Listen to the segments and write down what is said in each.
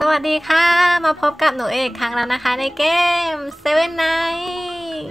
สวัสดีค่ะ มาพบกับหนูเอกครั้งแล้วนะคะ ในเกม Seven Night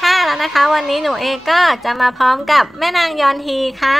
ค่ะแล้วนะคะ วันนี้หนูเอกก็จะมาพร้อมกับแม่นางยอนฮีค่ะ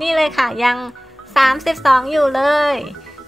นี่เลยค่ะยัง 32 อยู่เลย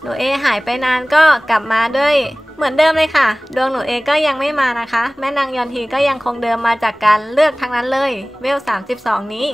หนูเอหายไปนานก็กลับมาด้วยเหมือนเดิมเลยค่ะ ดวงหนูเอก็ยังไม่มานะคะ แม่นางยอนฮีก็ยังคงเดิมมาจากการเลือกทั้งนั้นเลยเวล 32 นี้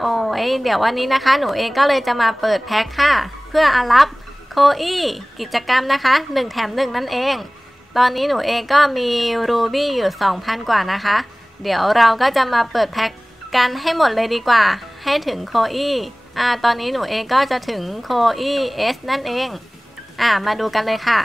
โอ้ยเดี๋ยววันนี้นะคะ หนูเอก็เลยจะมาเปิดแพ็คค่ะ เพื่ออารับ โคอี้กิจกรรมนะคะ 1 แถม 1 นั่นเอง ตอนนี้หนูเองก็มีรูบี้อยู่ 2,000 กว่านะคะ เดี๋ยวเราก็จะมาเปิดแพ็คกันให้หมดเลยดีกว่า ให้ถึงโคอี้อ่าตอนนี้หนูเองก็จะถึงโคอี้เอสนั่นเองอ่ามาดูกันเลยค่ะ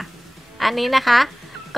อันนี้นะคะ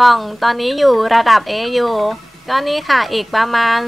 กล่องตอนนี้อยู่ระดับ A อยู่ก็นี่ค่ะ อีกประมาณ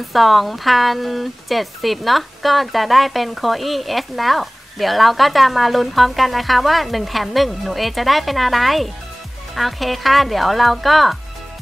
2,070 เนาะก็จะได้เป็นโคอี้ S แล้ว เดี๋ยวเราก็จะมาลุ้นพร้อมกันนะคะว่า 1 แถม 1 หนูเอจะได้เป็นอะไร โอเคค่ะ เดี๋ยวเราก็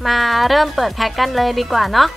มาเริ่มเปิดแพ็กกันเลยดีกว่าเนาะ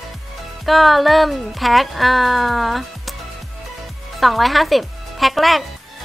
ก็เริ่มแพ็กอ่า250 แพ็กแรก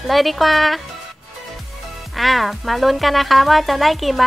เลยดีกว่า อ่า มาลุ้นกันนะคะว่าจะได้กี่ใบ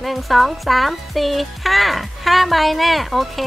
หนึ่งสองสามสี่ห้าห้าใบแน่ โอเค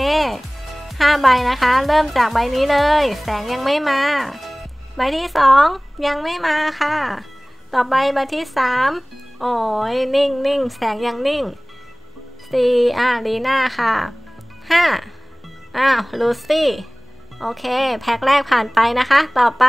ห้าใบนะคะ เริ่มจากใบนี้เลย แสงยังไม่มา ใบที่สองยังไม่มาค่ะ ต่อไปใบที่สามโอ้ยนิ่งนิ่งแสงยังนิ่งสี่อ่าลีน่าค่ะห้าอ้าวลูซี่โอเค แพ็คแรกผ่านไปนะคะ ต่อไป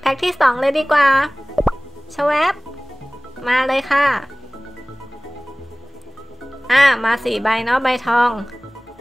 แพ็คที่สองเลยดีกว่าชวบมาเลยค่ะ อ่า มาสี่ใบเนาะใบทอง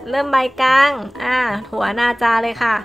เริ่มใบกลาง อ่า หัวนาจาเลยค่ะ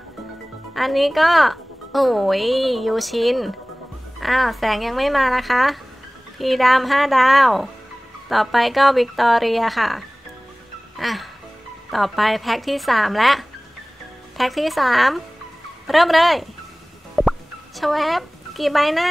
อันนี้ก็ โอ้ยยูชิน อ้าว แสงยังไม่มานะคะ พีดำห้าดาว ต่อไปก็วิกตอเรียค่ะ อะ ต่อไปแพ็คที่สามและแพ็คที่สามเริ่มเลยชวบกี่ใบหน้า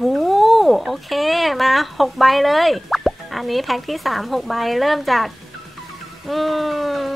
วูโอเค มาหกใบเลย อันนี้แพ็คที่ 3 6 ใบ เริ่มจาก อืม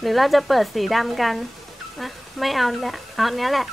หรือเราจะเปิดสีดำกัน ไม่เอาแล้วเอาเนี้ยแหละ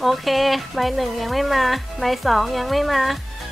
โอเค ใบหนึ่งยังไม่มา ใบสองยังไม่มา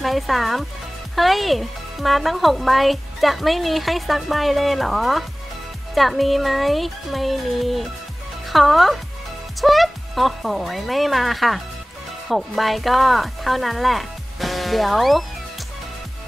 ใบสามเฮ้ย มาตั้ง6ใบ จะไม่มีให้สักใบเลยเหรอ จะมีไหม ไม่มี ขอชวบโอ้โห ไม่มาค่ะ6ใบก็เท่านั้นแหละ เดี๋ยว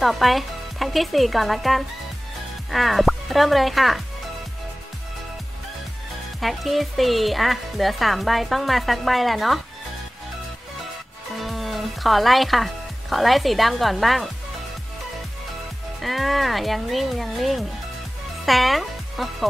ต่อไปแพ็กที่4ก่อนละกัน อ่า เริ่มเลยค่ะ แพ็กที่ 4 อะ เหลือ 3 ใบต้องมาสักใบแหละเนาะอขอไล่ค่ะ ขอไล่สีดำก่อนบ้าง อ่า ยังนิ่ง ยังนิ่ง แสง โอ้โห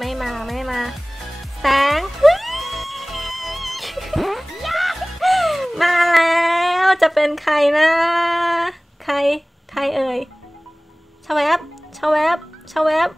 ไม่มา ไม่มา แสง มาแล้วจะเป็นใครนะ ใคร ใครเอ่ยชวบชวบชวบ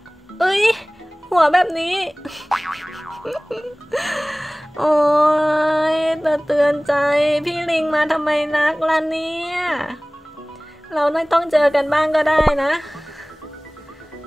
เอ้ย หัวแบบนี้ โอ้ยตเตือนใจ พี่ลิงมาทำไมนักล่ะเนี่ย เราไม่ต้องเจอกันบ้างก็ได้นะ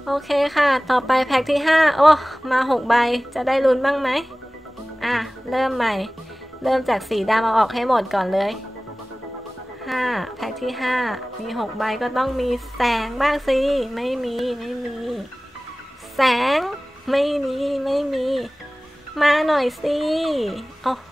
โอเคค่ะ ต่อไปแพ็คที่ 5 โอ้ มา 6 ใบ จะได้ลุ้นบ้างไหม อะ เริ่มใหม่ เริ่มจากสีดำเอาออกให้หมดก่อนเลย 5 แพ็คที่ 5 มี 6 ใบก็ต้องมีแสงบ้างสิ ไม่มี ไม่มี แสง ไม่มี ไม่มี มาหน่อยสิ โอ้โห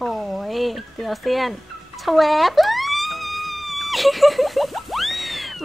เตียวเซียนชวบ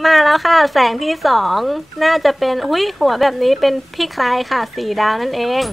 มาแล้วค่ะ แสงที่2น่าจะเป็นหุยหัวแบบนี้เป็นพี่ใครค่ะสีดาวนั่นเอง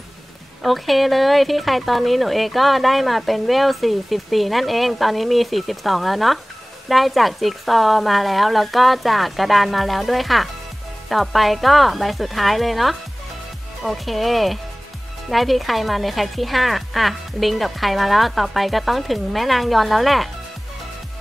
โอเคเลย พี่ใครตอนนี้หนูเองก็ได้มาเป็นเวล 44 นั่นเอง ตอนนี้มี 42 แล้วเนาะได้จากจิ๊กซอว์มาแล้วแล้วก็จากกระดานมาแล้วด้วยค่ะ ต่อไปก็ใบสุดท้ายเลยเนาะโอเค ได้พี่ใครมาในแพ็คที่ 5 อะ ลิงกับใครมาแล้ว ต่อไปก็ต้องถึงแม่นางยอนแล้วแหละ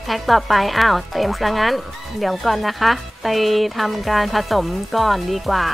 แพ็คต่อไป อ้าว เต็มซะงั้น เดี๋ยวก่อนนะคะ ไปทำการผสมก่อนดีกว่า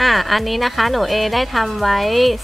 อะ อันนี้นะคะ หนูเอได้ทำไว้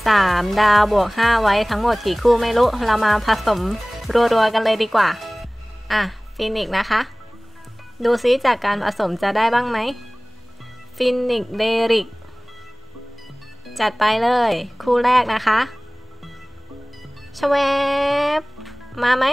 3 ดาวบวก 5 ไว้ทั้งหมดกี่คู่ไม่รู้ เรามาผสมรัวๆกันเลยดีกว่า อะ ฟินิกนะคะ ดูซิจากการผสมจะได้บ้างไหมฟินิกเดริก จัดไปเลย คู่แรกนะคะชวบมาไหม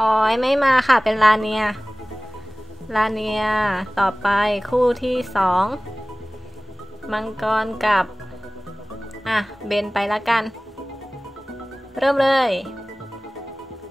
อ๋อยไม่มาค่ะเป็นลาเนีย ลาเนีย ต่อไปคู่ที่สองมังกรกับ อะ เบนไปละกัน เริ่มเลย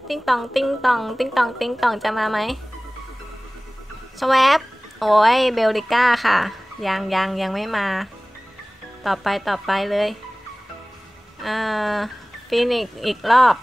ติ้งตอง ติ้งตอง ติ้งตอง ติ้งตองจะมาไหมชวบโอ้ยเบลลิก้าค่ะ ยังยังยังไม่มา ต่อไปต่อไปเลยอ่าฟินิกอีกรอบ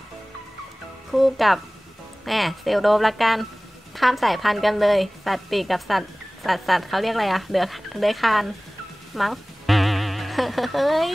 คู่กับแหมเซลโดบละกัน ข้ามสายพันธุ์กันเลย สัตว์ปีกกับสัตว์สัตว์สัตว์เขาเรียกอะไรอะเดือเดือยคานมั้งเฮ้ย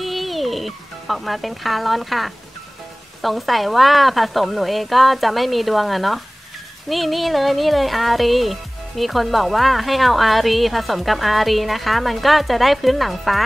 ออกมาเป็นคาร้อนค่ะ สงสัยว่าผสมหนูเอก็จะไม่มีดวงอะเนาะนี่นี่เลยนี่เลยอารี มีคนบอกว่าให้เอาอารีผสมกับอารีนะคะ มันก็จะได้พื้นหนังฟ้า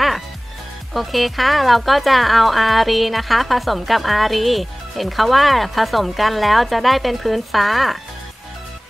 โอเคค่ะ เราก็จะเอาอารีนะคะ ผสมกับอารี เห็นเขาว่าผสมกันแล้วจะได้เป็นพื้นฟ้า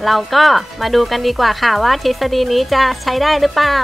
เราก็มาดูกันดีกว่าค่ะว่าทฤษฎีนี้จะใช้ได้หรือเปล่า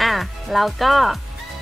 อะ เราก็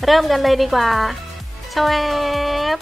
เริ่มกันเลยดีกว่าชวบ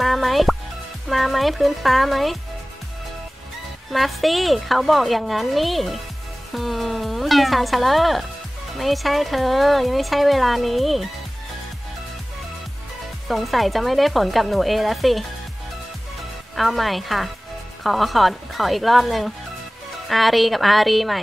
มาไหม มาไหมพื้นฟ้าไหม มาสิเขาบอกอย่างนั้นนี่หืมพี่ชานชาเลอร์ ไม่ใช่เธอ ยังไม่ใช่เวลานี้ สงสัยจะไม่ได้ผลกับหนูเอแล้วสิ เอาใหม่ค่ะ ขอขอขออีกรอบหนึ่งอารีกับอารีใหม่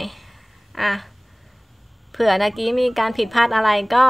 อะ เผื่อเมื่อกี้มีการผิดพลาดอะไรก็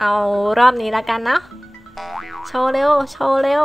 เอารอบนี้ละกันเนาะ โชว์เร็ว โชว์เร็ว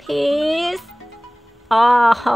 พีซอ๋อโห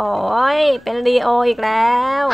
ยเป็นรีโออีกแล้ว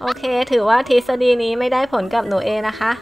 โอเค ถือว่าทฤษฎีนี้ไม่ได้ผลกับหนูเอนะคะ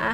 อะ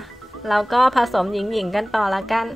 เราก็ผสมหญิงๆกันต่อละกัน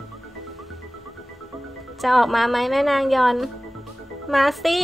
จะออกมาไหมแม่นางยอน มาสิ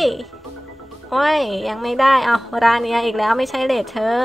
โอ้ย ยังไม่ได้เอาราเนียอีกแล้วไม่ใช่เลดเธอ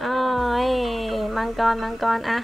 โอ้ยมังกรมังกรอะ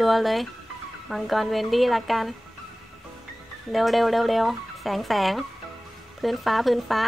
รัวๆเลย มังกรเวนดี้ละกัน เร็วเร็วเร็วเร็วแสงแสงพื้นฟ้าพื้นฟ้า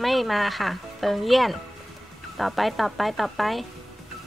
ไม่มาค่ะเฟิงเยี่ยน ต่อไปต่อไปต่อไป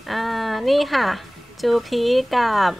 อ่า นี่ค่ะ จูพีกับ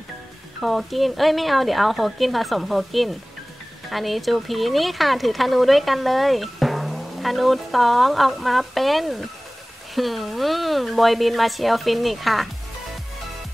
โฮกิน เอ้ย ไม่เอา เดี๋ยวเอาโฮกินผสมโฮกิน อันนี้จูพีนี่ค่ะถือธนูด้วยกันเลยธนูสองออกมาเป็นบอยบินมาเชียวฟินนี่ค่ะ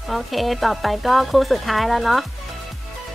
โอเคต่อไปก็คู่สุดท้ายแล้วเนาะ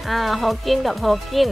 อ่าโฮกินกับโฮกิน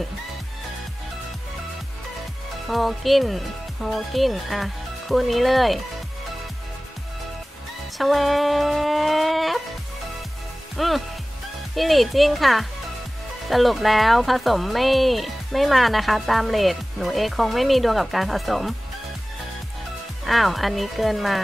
โฮกินโฮกินอะคู่นี้เลยชวบอืมพี่หลีจิ้งค่ะ สรุปแล้วผสมไม่ ไม่มานะคะตามเลทหนูเอคงไม่มีดวงกับการผสม อ้าว อันนี้เกินมา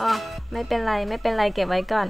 อ๋อไม่เป็นไรไม่เป็นไรเก็บไว้ก่อน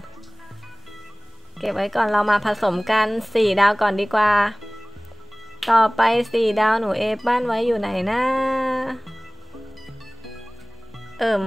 เก็บไว้ก่อนเรามาผสมกัน 4 ดาวก่อนดีกว่า ต่อไป 4 ดาวหนูเอบ้านไว้อยู่ไหนนะเอิ่ม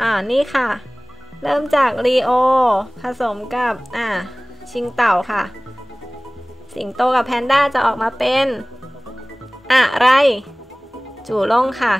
อ่านี่ค่ะ เริ่มจากรีโอผสมกับอ่าชิงเต่าค่ะ สิงโตกับแพนด้าจะออกมาเป็น อะไร จู่ลงค่ะ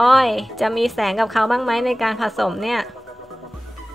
อ้อย จะมีแสงกับเขาบ้างไหมในการผสมเนี่ย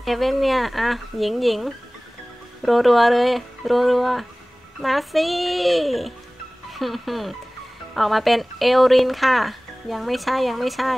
เอเวนเนี่ย อะ หญิงหญิงรัวๆเลย รัวๆ มาสิออกมาเป็นเอลรินค่ะ ยังไม่ใช่ยังไม่ใช่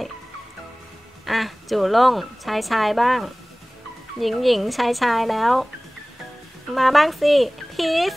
อะ จู่ล่งชายชายบ้าง หญิงหญิงชายชายแล้ว มาบ้างสิพีซ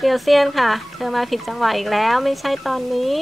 เดียวเซียนค่ะ เธอมาผิดจังหวะอีกแล้วไม่ใช่ตอนนี้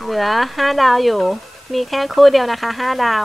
เหลือ 5 ดาวอยู่ มีแค่คู่เดียวนะคะ 5 ดาว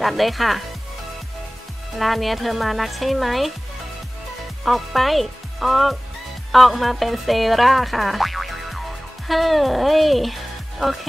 จัดเลยค่ะร้านเนี้ยเธอมานักใช่ไหม ออกไป ออก ออกมาเป็นเซราค่ะ เฮ้ย โอเค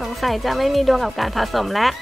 สงสัยจะไม่มีดวงกับการผสมแล้ว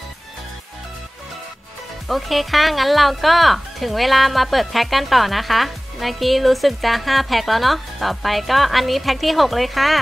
โอเคค่ะ งั้นเราก็ถึงเวลามาเปิดแพ็กกันต่อนะคะ เมื่อกี้รู้สึกจะ 5 แพ็กแล้วเนาะ ต่อไปก็อันนี้แพ็กที่ 6 เลยค่ะ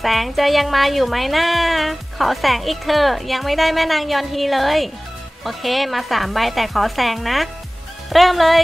แสงจะยังมาอยู่ไหมนะขอแสงอีกเถอะ ยังไม่ได้แม่นางยอนทีเลย โอเค มา 3 ใบแต่ขอแสงนะ เริ่มเลย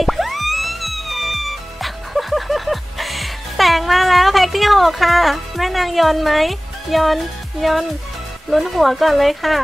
แสงมาแล้วแพ็กที่ 6 ค่ะ แม่นางยอนไหม ยอน ยอนลุ้นหัวก่อนเลยค่ะ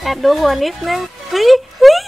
แอบดูหัวนิดนึง เฮ้ยเฮ้ย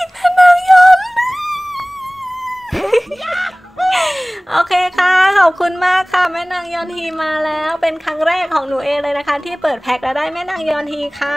โอเคค่ะ ขอบคุณมากค่ะ แม่นางยอนทีมาแล้ว เป็นครั้งแรกของหนูเองเลยนะคะ ที่เปิดแพ็คแล้วได้แม่นางยอนทีค่ะ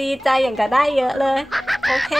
ดีใจอย่างกับได้เยอะเลย โอเค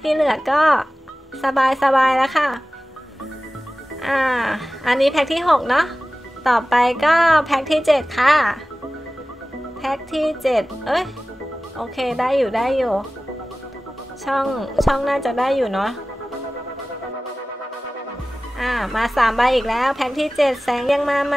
ที่เหลือก็สบายสบายแล้วค่ะ อ่า อันนี้แพ็คที่ 6 เนาะ ต่อไปก็แพ็คที่ 7 ค่ะ แพ็คที่ 7 เอ้ย โอเคได้อยู่ได้อยู่ ช่องช่องน่าจะได้อยู่เนาะ อ่ามาสามใบอีกแล้ว แพ็คที่7แสงยังมาไหม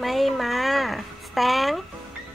ไม่มา แสง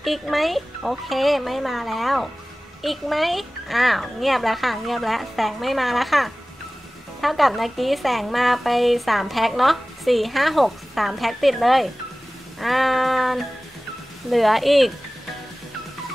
อีกไหม โอเคไม่มาแล้ว อีกไหมอ้าวเงียบแล้วค่ะ เงียบแล้ว แสงไม่มาแล้วค่ะ เท่ากับเมื่อกี้แสงมาไป 3 แพ็คเนาะ4 5 6 3 แพ็คติดเลยอ่าเหลืออีก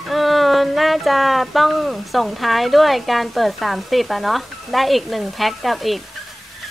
เออน่าจะต้องส่งท้ายด้วยการเปิด 30อะเนาะ ได้อีก 1 แพ็คกับอีก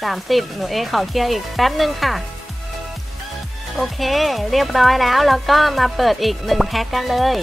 30 หนูเอขอเคลียร์อีกแป๊บนึงค่ะ โอเค เรียบร้อยแล้ว แล้วก็มาเปิดอีก 1 แพ็คกันเลย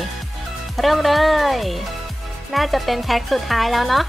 เริ่มเลย น่าจะเป็นแพ็คสุดท้ายแล้วเนาะ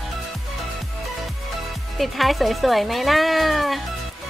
ปิดท้ายสวยๆไหมนะ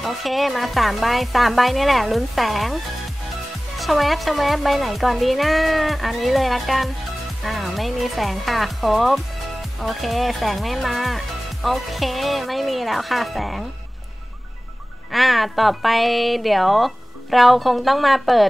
โอเคมา3ใบ3ใบนี่แหละลุ้นแสงชวบชวบใบไหนก่อนดีนะ อันนี้เลยละกัน อ้าวไม่มีแสงค่ะครบ โอเค แสงไม่มา โอเค ไม่มีแล้วค่ะแสง อ่า ต่อไปเดี๋ยวเราคงต้องมาเปิด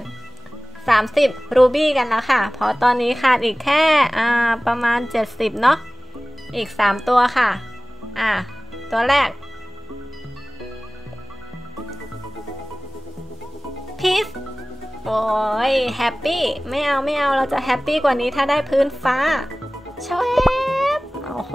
30 รูบี้กันแล้วค่ะ เพราะตอนนี้ขาดอีกแค่อ่าประมาณ 70 เนาะ อีก 3 ตัวค่ะ อ่า ตัวแรก พีซโอ้ยแฮปปี้ ไม่เอาไม่เอาเราจะแฮปปี้กว่านี้ถ้าได้พื้นฟ้าชวบโอ้โห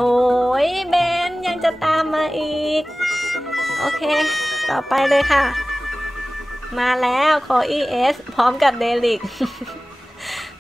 เบนยังจะตามมาอีก โอเค ต่อไปเลยค่ะ มาแล้วคอีเอสพร้อมกับเดลิก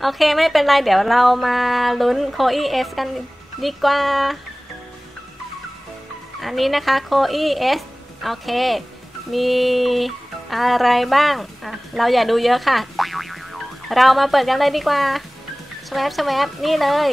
โอเคไม่เป็นไร เดี๋ยวเรามาลุ้นโคอีเอสกันดีกว่า อันนี้นะคะโคอีเอสโอเค มีอะไรบ้างอะเราอย่าดูเยอะค่ะ เรามาเปิดกันเลยดีกว่าชวบชวบนี่เลย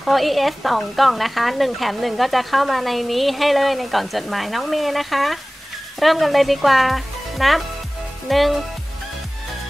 โค ES 2กล่องนะคะ 1 แถม 1 ก็จะเข้ามาในนี้ให้เลยในกล่องจดหมายน้องเมย์นะคะ เริ่มกันเลยดีกว่า นับ 1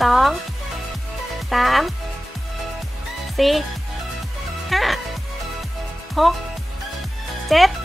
2 3 4 5 6 7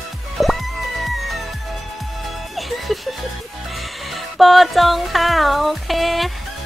โปรจงค่ะ โอเค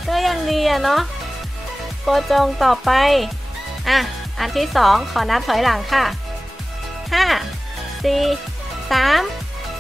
ก็ยังดีอะเนาะ โปรจงต่อไป อะ อันที่สองขอนับถอยหลังค่ะห้าสี่สาม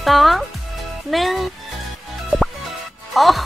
สองหนึ่ง โอ้โห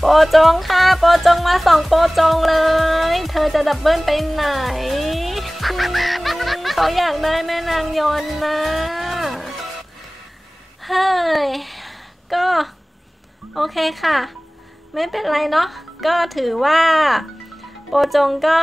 โปรจงค่ะ โปรจงมาสองโปรจงเลย เธอจะดับเบิลไปไหน เขาอยากได้แม่นางยนนะ เฮ้ย ก็ โอเคค่ะ ไม่เป็นไรเนาะ ก็ถือว่า โปรจงก็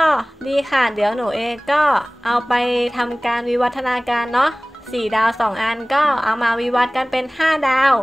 ดีค่ะ เดี๋ยวหนูเองก็เอาไปทำการวิวัฒนาการเนาะ 4 ดาว 2 อันก็เอามาวิวัฒกันเป็น 5 ดาว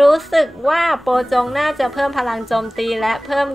รู้สึกว่าโปรจงน่าจะเพิ่มพลังโจมตีและเพิ่ม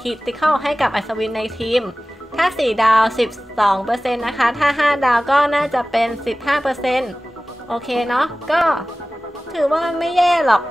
คิติคอลให้กับอัศวินในทีม ถ้า 4 ดาว 12%นะคะ ถ้า 5 ดาวก็น่าจะเป็น 15%โอเคเนาะก็ถือว่าไม่แย่หรอก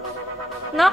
เนาะ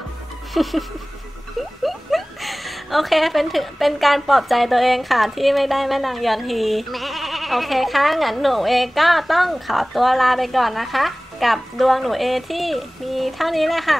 โอเค เป็นถือเป็นการปลอบใจตัวเองค่ะที่ไม่ได้แม่นางยอนฮี โอเคค่ะงั้นหนูเอก็ต้องขอตัวลาไปก่อนนะคะ กับดวงหนูเอที่มีเท่านี้แหละค่ะ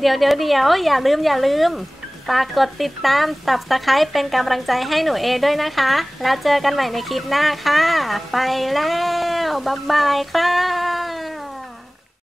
เดี๋ยวเดี๋ยวเดี๋ยวอย่าลืมอย่าลืมฝากกดติดตาม subscribe เป็นกำลังใจให้หนูเอด้วยนะคะ แล้วเจอกันใหม่ในคลิปหน้าค่ะ ไปแล้ว บ๊ายบายค่ะ